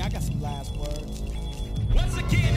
I got some last words. Once again,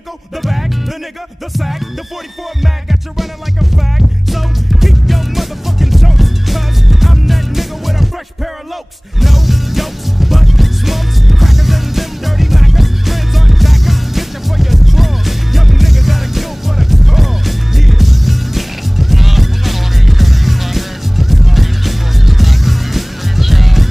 nickel, the bag, the nigga, the sack, the 44 mag,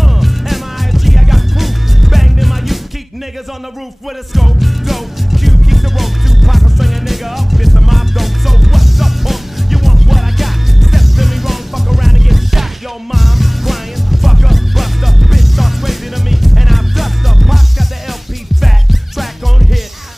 Uh, M-I-G, I got proof. Banged in my youth, keep niggas on the roof with a scope. Q, nigga up, dope. So what's up? You want what I got? Me wrong, fuck around and get shot. Mom, crying, fuck up, bust up. Bitch crazy to me, and I'm dust got the LP fat, track on.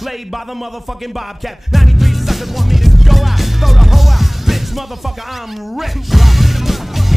Laid by the motherfucking Bobcat. 93 suckers want me to go out, throw the hoe out. Bitch, motherfucker, I'm rich.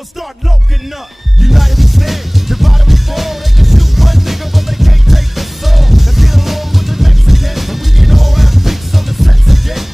To start loking up. United we stand, divided we fall. They can shoot one nigga, but they can't take the soul. Let's get along with the Mexicans, and we can all have beats on the sets again.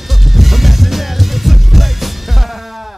Imagine that if it took place.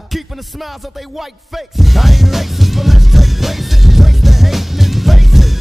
Keeping the smiles off they white face. I ain't racist, but let's take places. Trace the hate and face it.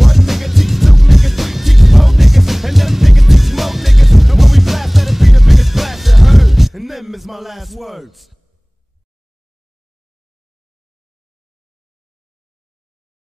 One nigga teach two niggas, three teach four niggas, and them niggas teach more niggas. And when we blast, it be the biggest blast you heard. And them is my last words.